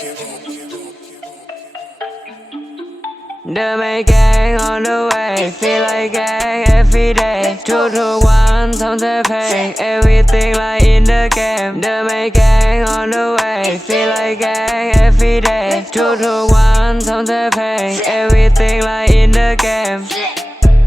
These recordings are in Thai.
The main gang on the way, feel like gang every day. Two to one, on the pain, everything like in the game. The main gang on the way, feel like gang every day. Two to one, on the pain, everything like in the game.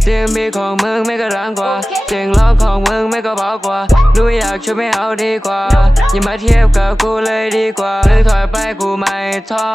เสียงบีทของมึงไม่ก็ดังกว่าเสียงร้องของมึงไม่ก็เบากว่ารู้อยากช่วยไม่เอาดีกว่า อย่ามาเทียบกับกูเลยดีกว่า มึงถอยไปกูไม่ทอ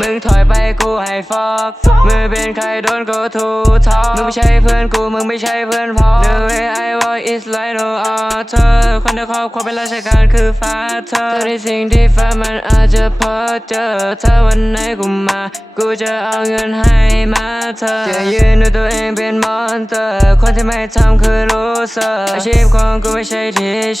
มึงถอยไปกูให้ฟอกมึงเป็นใครโดนกูทูทอมึงไม่ใช่เพื่อนกูมึงไม่ใช่เพื่อนพอ The way I walk is like no other คนในครอบครัวเป็นราชการคือฟ้าเธอแต่ในสิ่งที่ฟ้ามันอาจจะพอเจอถ้าวันไหนกูมา กูจะเอาเงินให้มาเธอจะยืนด้วยตัวเองเป็นมอนเตอร์คนที่ไม่ทำคือลูเซอร์อาชีพของกูไม่ใช่ทีเ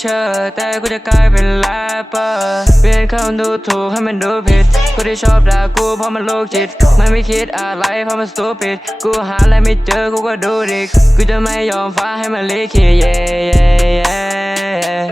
ชอร์แต่กูจะกลายเป็นแรปเปอร์เปลี่ยนคำดูถูกให้มันดูผิดกูที่ชอบด่ากูเพราะมันโลกจิต มันไม่คิดอะไรเพราะมัน stupid กูหาอะไรไม่เจอกูก็ดูดิกกูจะไม่ยอมฟ้าให้มันลิขิต yeah yeah yeah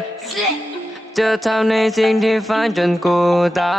จะทำในสิ่งที่ฝันจนกูตา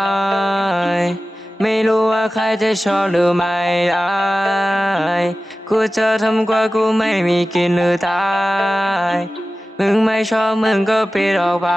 ย ไม่รู้ว่าใครจะชอบหรือไม่ได้กูจะทำกว่ากูไม่มีกินหรือตาย มึงไม่ชอบมึงก็ปิดออกไป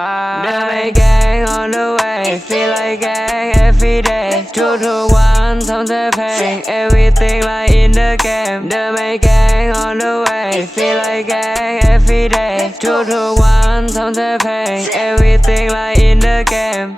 เดินไปแกง on the way feel like gang every day ทุกทุกๆวันทำแต่เพลง everything like in the game เดินไปแกง on the way feel like gang every day ทุกทุกๆวันทำแต่เพลง everything like in the game